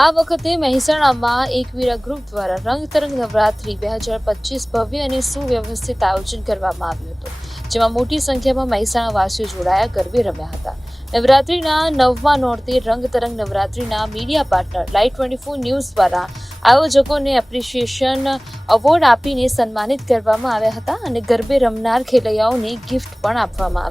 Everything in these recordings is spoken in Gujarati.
આ વખતે મહેસાણામાં એકવીરા ગ્રુપ દ્વારા રંગતરંગ નવરાત્રી બે હજાર પચીસ ભવ્ય અને સુવ્યવસ્થિત આયોજન કરવામાં આવ્યું હતું, જેમાં મોટી સંખ્યામાં મહેસાણા વાસીઓ જોડાયા, ગરબે રમ્યા હતા. નવરાત્રીના નવમા નોરતે રંગતરંગ નવરાત્રીના media partner Live twenty four News દ્વારા આયોજકોને એપ્રિશિએશન એવોર્ડ આપીને સન્માનિત કરવામાં આવ્યા હતા અને ગરબે રમનાર ખેલૈયાઓને ગિફ્ટ પણ આપવામાં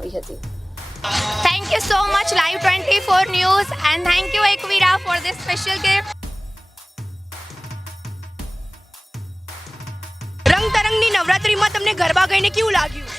આવી હતી. Thank you so much, Live 24 News, and thank you, Equira for this special gift. રંગ તરંગની નવરાત્રીમાં તમને ગરબા ગઈને કેવું લાગ્યું?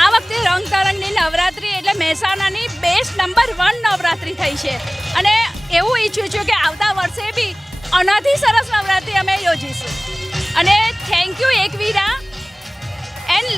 આ વખતે રંગ તરંગની નવરાત્રિ એટલે મહેસાણાની બેસ્ટ નંબર વન નવરાત્રિ થઈ છે. અને એવું ઈચ્છું છું કે આવતા વર્ષે બી આનાથી સરસ નવરાત્રી અમે યોજીશું. અને thank you Ekvira and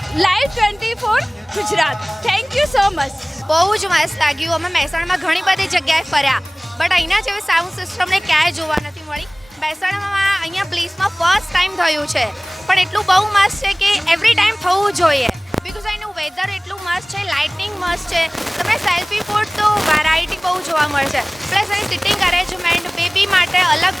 Live twenty four Gujarat. Thank you so much બહુ જ મસ્ત લાગ્યું. અમે મહેસાણામાં ઘણી બધી જગ્યાએ ફર્યા. બટ અહીંના જેવી સાઉન્ડ સિસ્ટમને ક્યાંય જોવા નથી મળી. મહેસાણામાં અહીંયા પ્લેસમાં ફર્સ્ટ ટાઈમ થયું છે. પણ એટલું બહુ મસ્ત છે કે એવરી ટાઈમ થવું જોઈએ. બિકોઝ અહીંનું વેધર એટલું મસ્ત છે લાઇટિંગ મસ્ત છે. તમને સેલ્ફી ફૂડ તો વેરાયટી બહુ જોવા મળશે. પ્લસ અહીં સિટિંગ અરેન્જમેન્ટ બેબી માટે અલગ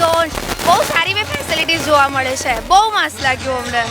ઝોન બહુ સારી એવી ફેસિલિટીઝ જોવા મળે છે. બહુ મસ્ત લાગ્યું અમને.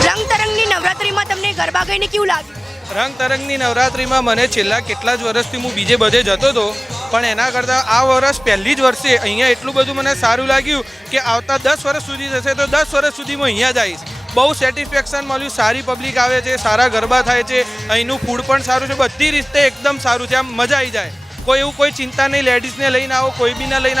રંગ તરંગની નવરાત્રીમાં તમને ગરબા ગઈને કેવું લાગ્યું? રંગ તરંગની નવરાત્રિમાં મને છેલ્લા કેટલા જ વર્ષથી હું બીજે બધે જતો હતો, પણ એના કરતાં આ વર્ષ પહેલી જ વર્ષે અહીંયા એટલું બધું મને સારું લાગ્યું કે આવતા દસ વર્ષ સુધી જશે તો દસ વર્ષ સુધી હું અહીંયા જઈશ બહુ સેટિસ્ફેક્શન મળ્યું, સારી પબ્લિક આવે છે, સારા ગરબા થાય છે, અહીંનું ફૂડ પણ સારું છે, બધી રીતે એકદમ સારું છે, આમ મજા આવી જાય. કોઈ એવું કોઈ ચિંતા નહીં લેડીઝને લઈને આવો, કોઈ બીને લઈને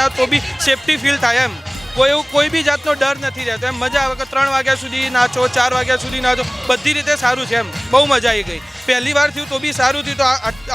આવો, તો બી સેફટી ફીલ થાય એમ. કોઈ એવું કોઈ બી જાતનો ડર નથી રહેતો. એમ મજા આવે કે ત્રણ વાગ્યા સુધી નાચો, ચાર વાગ્યા સુધી નાચો. બધી રીતે સારું છે એમ. બહુ મજા આવી ગઈ. પહેલી વાર થયું તો બી સારું થયું. તો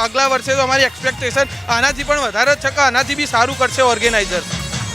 આગલા વર્ષે તો અમારી એક્સપેક્ટેશન આનાથી પણ વધારે જ છે કે આનાથી બી સારું કરશે ઓર્ગેનાઇઝર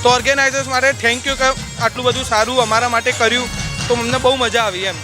તો ઓર્ગેનાઇઝર્સ માટે થેન્ક યુ કે આટલું બધું સારું અમારા માટે કર્યું. તો અમને બહુ મજા આવી એમ.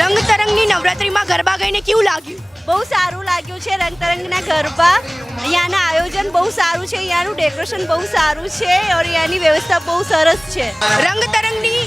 રંગ તરંગની નવરાત્રીમાં ગરબા ગઈને કેવું લાગ્યું? બહુ સારું લાગ્યું છે રંગતરંગના ગરબા. અહીંયાના આયોજન બહુ સારું છે અહીંયાનું ડેકોરેશન બહુ સારું છે ઓર અહીંયાની વ્યવસ્થા બહુ સરસ છે. રંગ તરંગની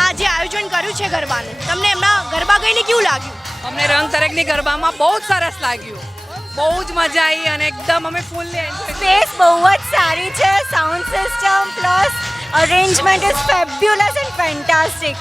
આ જે આયોજન કર્યું છે ગરબાનું તમને એમના ગરબા ગઈને કેવું લાગ્યું? અમને રંગ તરંગની ગરબામાં બહુ જ સરસ લાગ્યું. બહુ જ મજા આવી અને એકદમ અમે ફૂલ સ્પેસ બહુ જ સારી છે sound system plus arrangement is fabulous and fantastic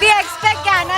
we expect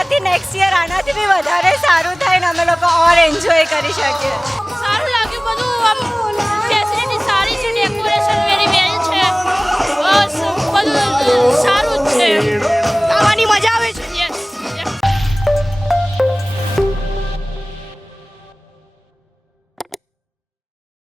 આનાથી નેક્સ્ટ યર આનાથી બી વધારે સારું થાય ને અમે લોકો ઓર એન્જોય કરી શકીએ. સારું લાગ્યું બધું